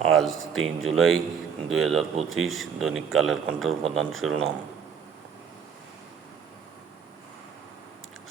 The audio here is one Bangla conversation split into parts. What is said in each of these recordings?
আজ তিন জুলাই দুই হাজার পঁচিশ দৈনিক কালের কণ্ঠের প্রধান শিরোনাম।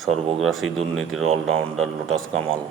সর্বগ্রাসী দুর্নীতির অলরাউন্ডার লোটাস কামাল।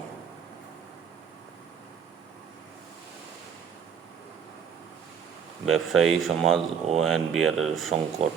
ব্যবসায়ী সমাজ ও এনবিআরের সংকট।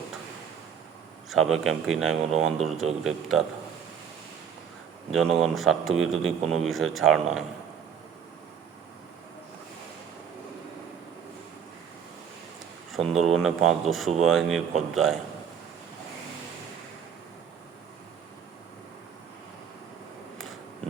সাবেক এমপি নাইমুর রহমান দুর্যোগ গ্রেপ্তার। জনগণ স্বার্থবিরোধী কোনো বিষয় ছাড় নয়। সুন্দরবনে পাঁচ দস্যু বাহিনীর কবজায়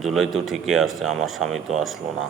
জুলাই তো ঠিকই আসছে, আমার স্বামী তো আসলো না।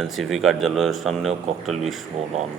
এনসিপি কার্যালয়ের সামনেও ককটেল বিস্ফোরণ।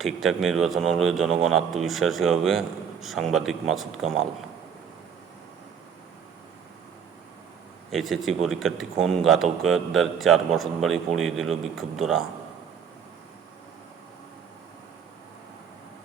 ঠিকঠাক নির্বাচন হলে জনগণ আত্মবিশ্বাসী হবে, সাংবাদিক মাসুদ কামাল। এইচএসসি পরীক্ষার্থী খুন ঘাতকদের চার বসত বাড়ি পুড়িয়ে দিল বিক্ষুব্ধরা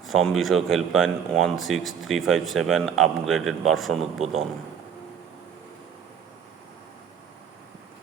শ্রম বিষয়ক helpline one six three five seven upgraded version উদ্বোধন।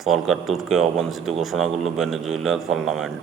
ফলকার টুরকে অবাঞ্ছিত ঘোষণা করল ভেনেজুয়েলার পার্লামেন্ট